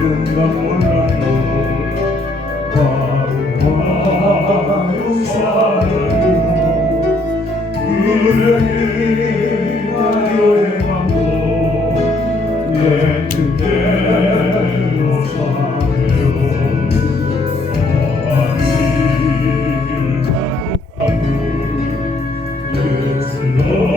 이른 강물로 광활 용사를 그의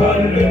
thunder.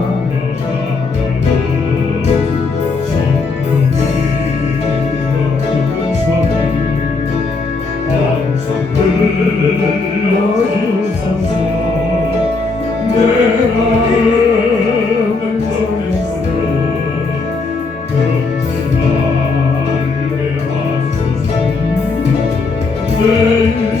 Thank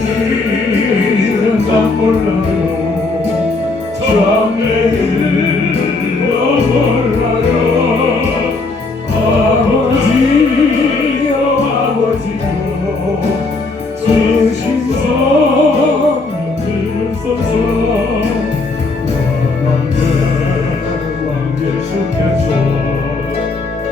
you.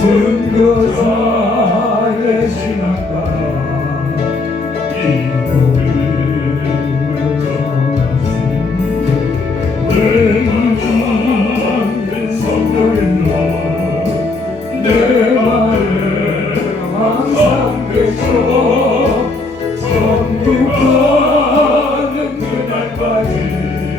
승교사의 신앙과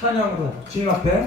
찬양으로. 주님 앞에.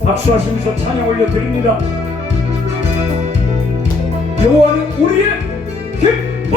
박수하시면서 찬양 올려드립니다. 여호와는 우리의 기쁨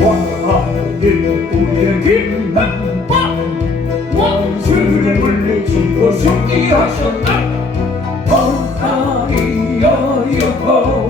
여호와는 우리의 기쁨 원수를 물리치고 승리하셨나 어, 하리여 여호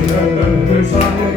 Yes, I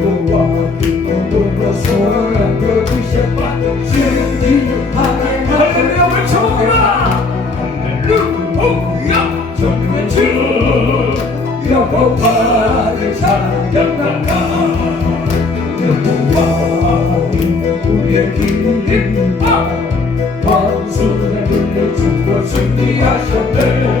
승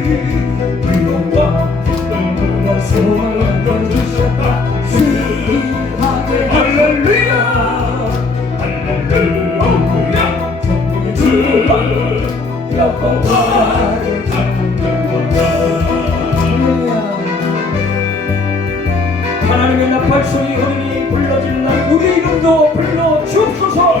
하나님의 나팔 소리 어린이 불러지는 날 우리 이름도 불러 주옵소서.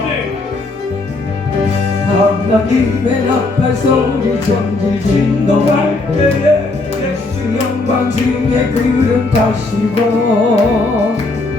하나님의 나팔 소리 전지 진동할 때에 예수 영광 중에 구름 타시고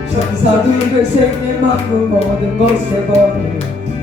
천사들의 생애 만국 모든 곳에 보내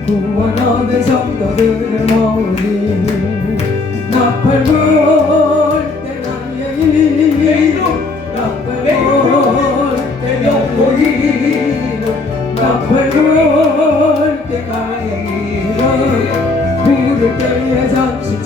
구원 얻은 성도들을 모으니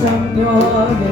참여하네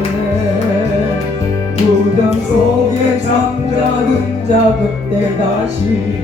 무덤 속에 잠자둔 자 그때 다시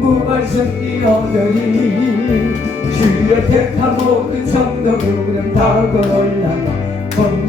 부활 승리 얻으리 주의 택한 모든 성도 구름 타고 올라가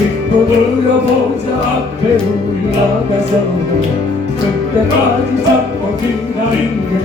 기뻐 들어보자. 앞에 나가서 그때까지 잡고 기다리게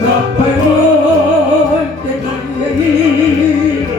나팔 볼때 나의 이름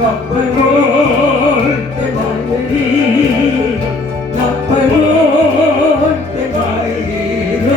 나팔 볼때 나의 이름 나팔 볼때 나의 이름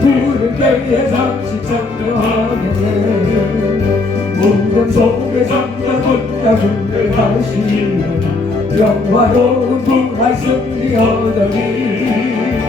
부를 때에 잠시 참여하게 문전 속에 잠자던 자분들 다시 일어나 영화로운 부활 승리 얻으리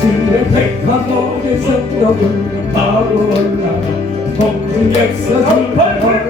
주의 택한 모든 성도들 바로 올라가 공중에서 나팔 불때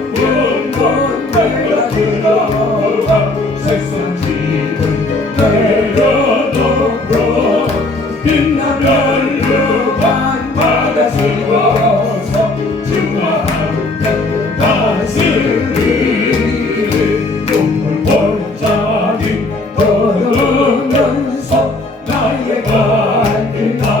Think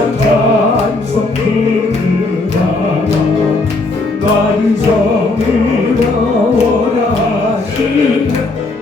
찬찬 그나마 나를 정의라 원하신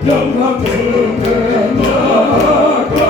영광 등에 나가리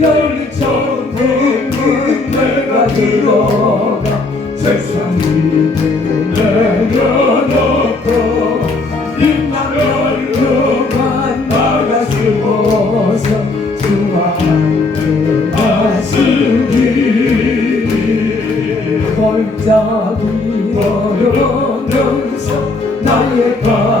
열린 천국 내가 들어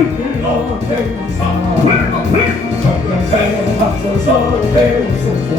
불길로 대우사 성령의 앞서서 대우소서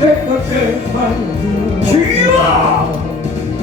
내 것에 만주 주여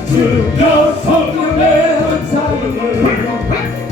주여 성령의 은사를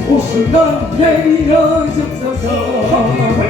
오시던 내려 주소서 성령의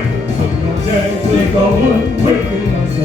뜨거운 불길로서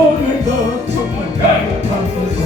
오늘도 충만하게 하소서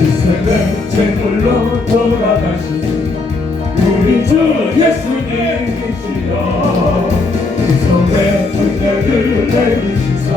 이생의 제물로 돌아가신 우리 주 예수님이시여 그 손에 은혜를 내리시사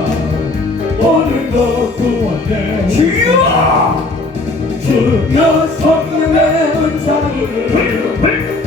오늘도 구원해 주여 주여 성령의 은사를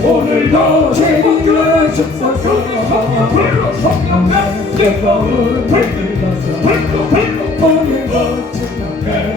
오늘도 제일로 주소서 성령의 뜨거운 불길로서 오늘도 충만하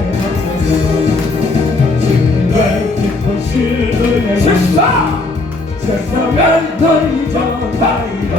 널 잊어가리라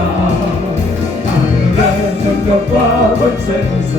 하늘의 능력과 권세에서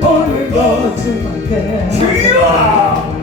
오늘도 주님께 주여!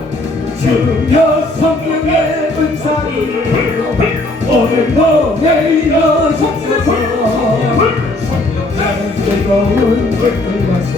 주여 성령의 은사를 오늘도 내려 주소서. 성령의 뜨거운 불길로서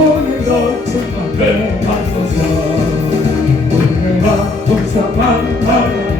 오늘도 주님께 하소서. 우리가 동상한 하나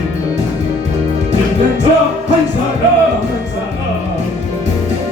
님 인연적 한 사람 한 사람.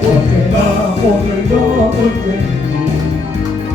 언제나 오늘도 언제니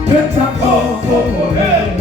괜찮고 고고해?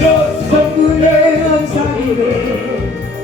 여성분의 한사리를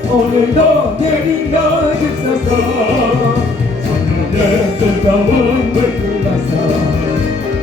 오늘도 내리려 주소서 성령의 뜨거운 불길라서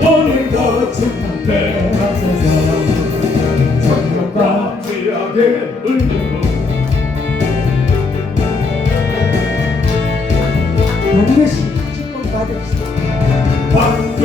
오늘도 충만케 하소서. 성령과 지하게 울리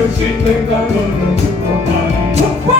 반드시 내가 너를 축복하리. 축복!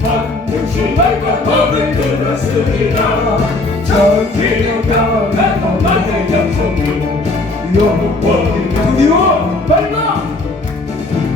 반드시 내가 너를 들었으리라 전지의 변화가 나의 약속이 영원히 두려워 말라!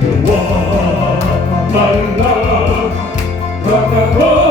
두려워 말라. 가라고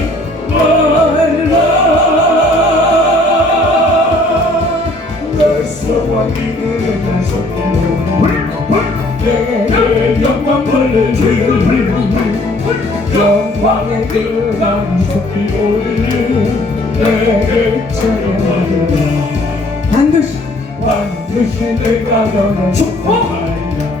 너를 축복하리라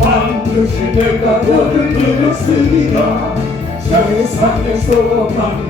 반드시 내가 너를 이뤘으리라 세상에서 많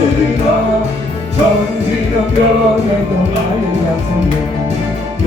들었으리라. 전지전변에도 나의 약속에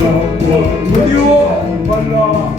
영원 두려워 말라.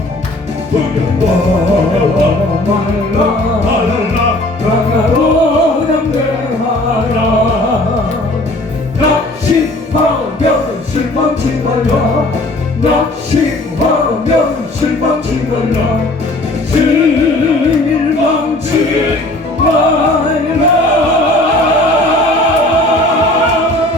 두려워 말라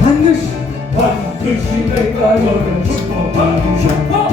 반드시 반드시 내가 너를 축복하리라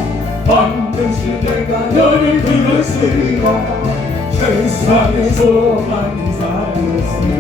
반드시 내가 너를 들었으리라 세상에서 많이 살았으니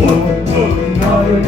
온전히 나를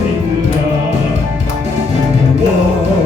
말라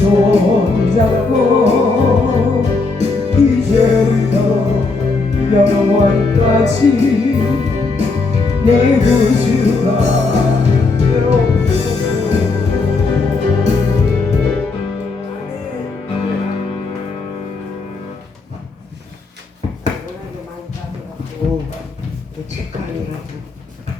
손잡고 이제부터 영원까지 내 구주가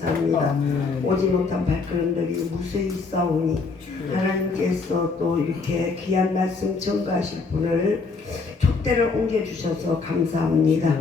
감사합니다. 오지 못한 발걸음들이 무수히 싸우니 하나님께서 또 이렇게 귀한 말씀 전가하실 분을 촉대를 옮겨주셔서 감사합니다.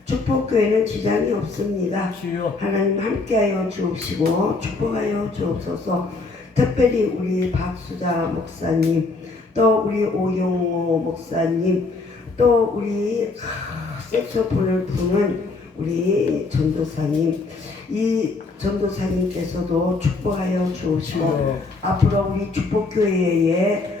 축복교회는 지장이 없습니다. 하나님 함께하여 주옵시고 축복하여 주옵소서. 특별히 우리 박수자 목사님 또 우리 오영호 목사님 또 우리 하, 색소폰을 부는 우리 전도사님 이 전도사님께서도 축복하여 주옵시고 네. 앞으로 우리 축복교회에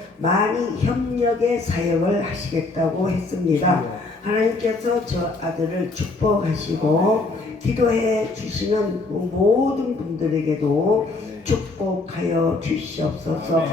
많이 협력의 사역을 하시겠다고 했습니다. 하나님께서 저 아들을 축복하시고 기도해 주시는 모든 분들에게도 축복하여 주시옵소서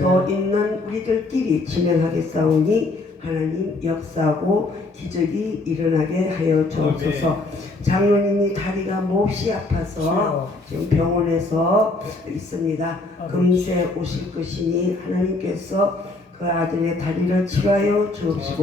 또 있는 우리들끼리 진행하겠사오니 하나님 역사하고 기적이 일어나게 하여 주옵소서. 장로님이 다리가 몹시 아파서 지금 병원에서 있습니다. 금세 오실 것이니 하나님께서 그 아들의 다리를 치료하여 주옵시고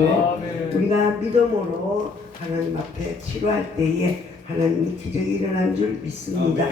우리가 믿음으로 하나님 앞에 치료할 때에 하나님이 기적이 일어난 줄 믿습니다.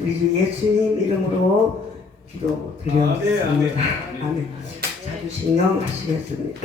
우리 주 예수님 이름으로 기도 드렸습니다. 아멘. 자주 신경 하시겠습니다.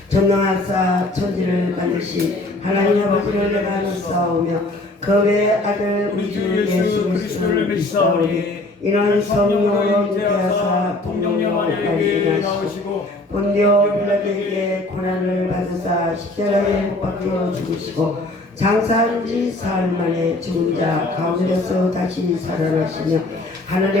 전능하사 천지를 만드신 하나님 아버지를 내가 믿사오며 그외 아들 우리 주 예수 그리스도를 믿사오니 이는 성령으로 잉태하사 동정녀 마리아에게 나오시고 본디오 빌라에게 고난을 받으사 십자가에 못 박혀 죽으시고 장사한 지 사흘 만에 죽은 자 가운데서 다시 살아나시며 하늘에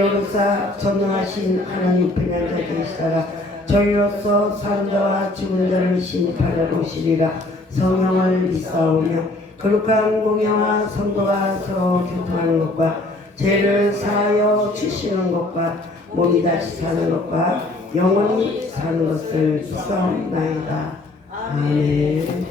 오르사 전능하신 하나님 편한 자 되시다가 저희로서 사는 자와 죽은 자를 심판하러 오시리라. 성령을 믿사오며 거룩한 공영과 성도가 서로 교통하는 것과 죄를 사하여 주시는 것과 몸이 다시 사는 것과 영원히 사는 것을 믿사옵나이다. 아멘.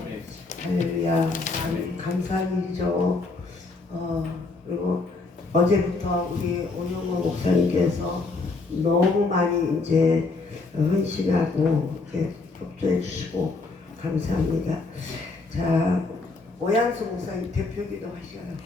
할렐루야. 감- 감사한 일이죠 어, 그리고 어제부터 우리 오영호 목사님께서 너무 많이 이제 헌신하고 이렇게 협조해 주시고 감사합니다. 자 오양수 목사님 대표기도 하셔요.